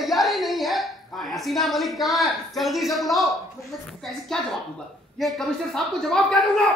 तैयार ही नहीं है। हाँ हसीना मलिक कहाँ है? जल्दी से बुलाओ। मैं कैसे क्या जवाब दूँगा? ये कमिश्नर साहब को जवाब क्या दूँगा?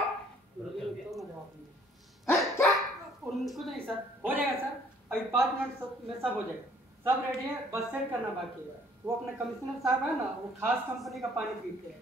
हैं? क्या? उनको नहीं सर। हो जाएगा सर। अभी पाँच मिनट में सब हो जाएगा। सब रेडी है बस सेट करना बाकी है। वो अपने कमिश्नर साहब है ना वो खास कंपनी का पानी पीते हैं।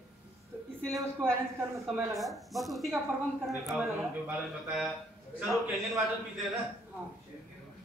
तो इसीलिए उसको अरेंज करने में समय लगा बस उसी का प्रबंध करने में समय लगा उनके बारे में बताया। सर वो कैंडीन वाटर पीते हैं ना? हाँ।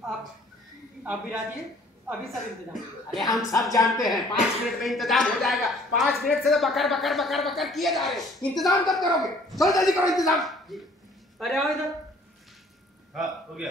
आप आप भी राजिए अभी सब इंतज़ाम। अरे हम सब जानते हैं पाँच मिनट में इंतज़ाम हो जाएगा। पाँच मिनट से तो बकर बकर बकर बकर किए जा रहे हैं। इंतज़ाम कब करोगे? चलो जल्दी करो इंतज़ाम। अरे आओ इधर। हाँ हो गया।